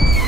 Yeah.